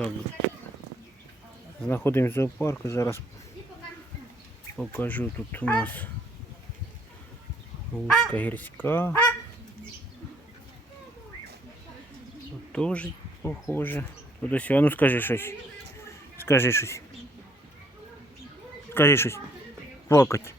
Так. Знаходимося в зоопарку, зараз покажу тут у нас гуска гірська. Тут теж похоже. Тут ось, а ну скажи щось. Скажи щось. Скажи щось. Плакать.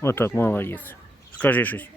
Отак, молодець. Скажи щось.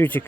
Тютик.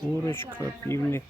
Курочка, півник.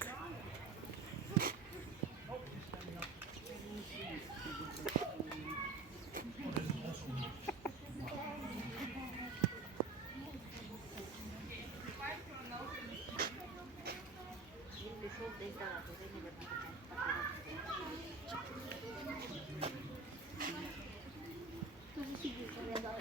Пішов десь далеко.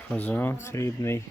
Фазан срібний.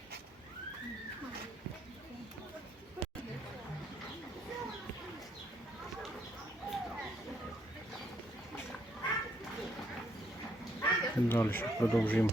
Далі продовжуємо.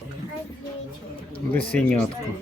Лисенятку.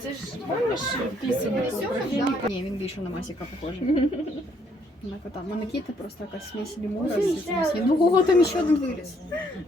Це ж помниш пісеньку про Ні, він більше на Масіка похожий. На кота. У мене кіти просто якась смесь лімура з якимось. Ну, ого, там ще один виріс?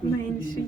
Менший.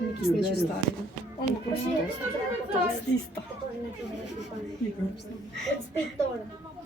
Він якийсь наче старий. Он просто толстий. Толстиста.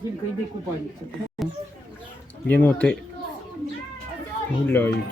Лінка, йди купальницю. Єноти гуляють.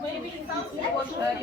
Maybe some water.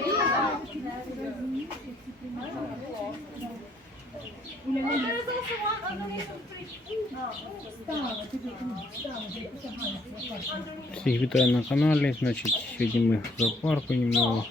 Всіх вітаю на каналі. Значить, сьогодні ми в зоопарку немного.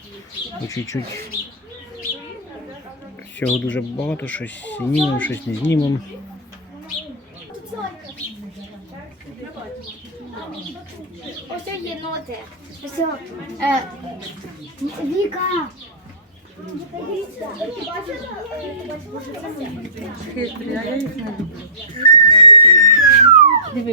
По чуть-чуть. Всього дуже багато, щось знімемо, щось не знімемо. Ось єноти. Ось. Е, Віка.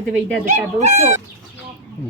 Диви, йде до тебе. Ось.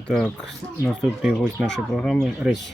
Так, наступний гость нашої програми Ресь.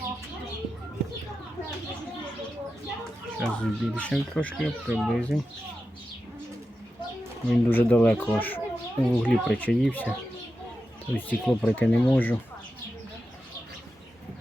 Зараз збільшимо трошки, приблизимо. Він дуже далеко аж у вуглі причаївся. Тобто стекло пройти не можу.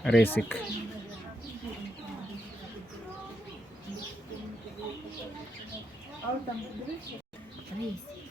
Рисик.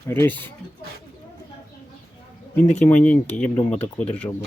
Рись. Він такий маленький, я б думав такого держав би.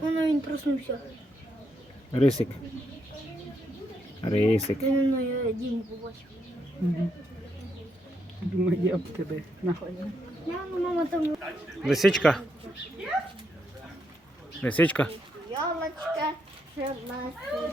Воно він проснувся. Рисик. Рисик. Він мною Діму побачив. Думаю, я б тебе находила. Я, ну, мама там Лисичка. Лисичка. ялочка.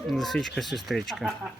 Лисичка, сестричка.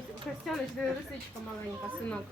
Костянич, диви, лисичка маленька, синок.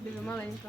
Диви, маленька.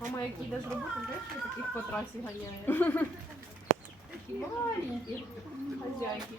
Мама, як їде з роботи, знаєш, що таких по трасі ганяє. Такі маленькі хазяйки.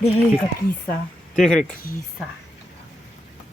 Диви, яка кіса. Тигрик. Кіса.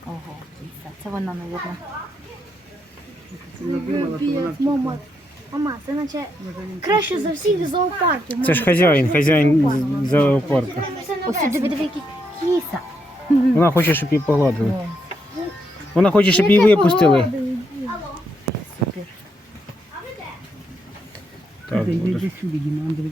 Ого, кіса. Це вона, мабуть. Мама. Мама, це наче краще за всіх зоопарків. Це ж хазяїн, хазяїн з- зоопарку. Ось диви, диви, які кіса. Вона хоче, щоб її погладили. Вона хоче, щоб її випустили. Супер. Так, Іди, буду. йди сюди, Діма, Андрій,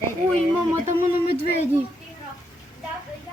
іди. Ой, мама, там воно медведі.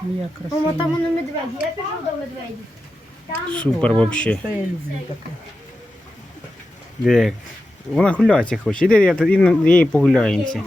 Ну, красива. Мама, там воно медведі. Я пішов до медведі. Супер вообще. Це я люблю таке. Де? Вона гуляти хоче. Іди, я, на- її погуляємося.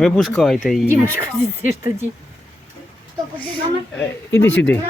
Випускайте її. Дімочку, зі ж тоді. Іди сюди.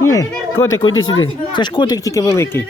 Ні, котику, іди сюди. Це ж котик тільки великий.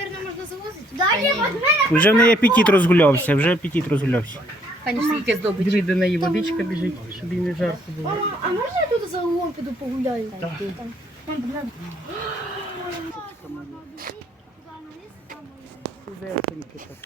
Вже в неї апетит розгулявся, вже апетит розгулявся. Пані, скільки здобичі. Диви, до неї водичка біжить, щоб їй не жарко було. Мама, а можна я тут за углом піду погуляю? Таке.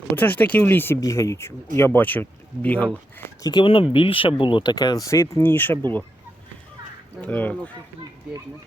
Оце ж такі в лісі бігають. Я бачив, бігав. Тільки воно більше було, таке ситніше було. Так. Воно тут бідне.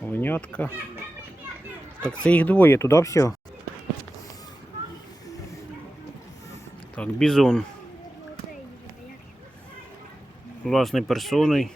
Оленятка. Так це їх двоє туди всього. Так, бізон. Власною персоною.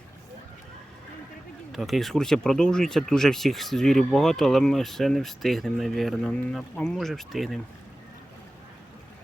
Так, екскурсія продовжується. Дуже всіх звірів багато, але ми все не встигнемо, мабуть. А може встигнемо.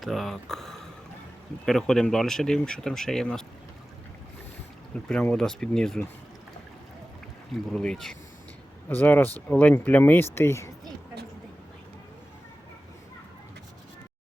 Так. Переходимо далі, дивимося, що там ще є в нас. Тут прямо вода з-під низу бурлить. Зараз олень плямистий,